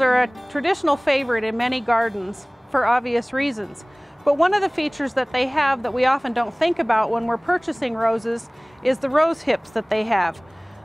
are a traditional favorite in many gardens for obvious reasons. But one of the features that they have that we often don't think about when we're purchasing roses is the rose hips that they have.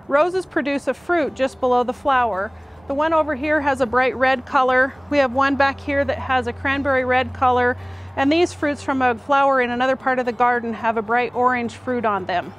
Roses produce a fruit just below the flower. The one over here has a bright red color. We have one back here that has a cranberry red color. And these fruits from a flower in another part of the garden have a bright orange fruit on them.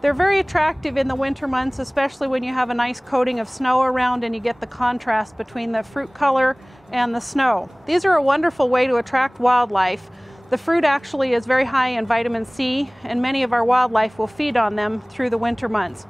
They're very attractive in the winter months, especially when you have a nice coating of snow around and you get the contrast between the fruit color and the snow. These are a wonderful way to attract wildlife. The fruit actually is very high in vitamin C and many of our wildlife will feed on them through the winter months.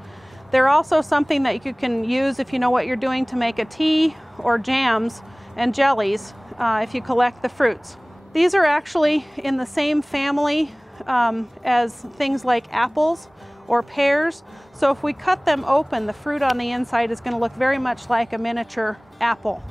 They're also something that you can use if you know what you're doing to make a tea or jams and jellies uh, if you collect the fruits. These are actually in the same family um, as things like apples or pears. So if we cut them open, the fruit on the inside is going to look very much like a miniature apple.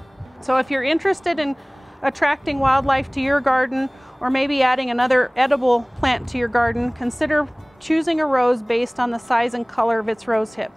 So if you're interested in attracting wildlife to your garden or maybe adding another edible plant to your garden, consider choosing a rose based on the size and color of its rose hip.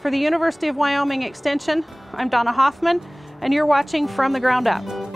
For the University of Wyoming Extension, I'm Donna Hoffman, and you're watching From the Ground Up.